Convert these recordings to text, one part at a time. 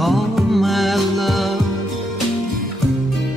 all my love.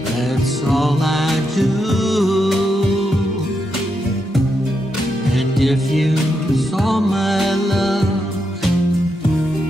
That's all I do. And if you saw my love,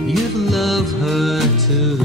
you'd love her too.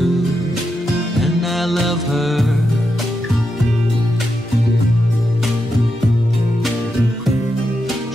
And I love her.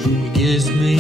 She gives me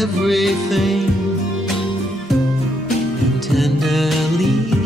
everything tenderly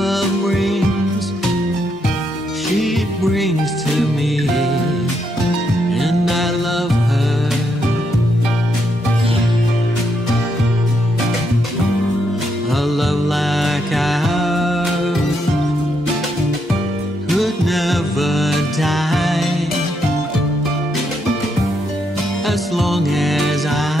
as long as I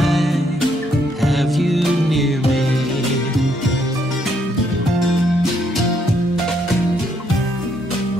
have you near me.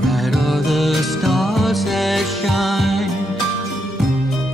Bright are the stars that shine,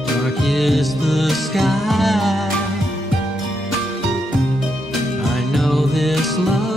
dark is the sky. I know this love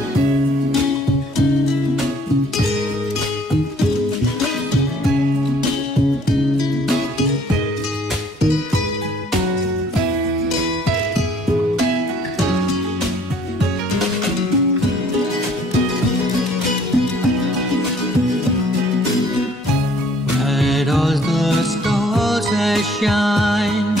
that shines.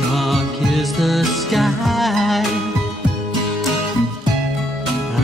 Dark is the sky.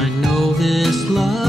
I know this love.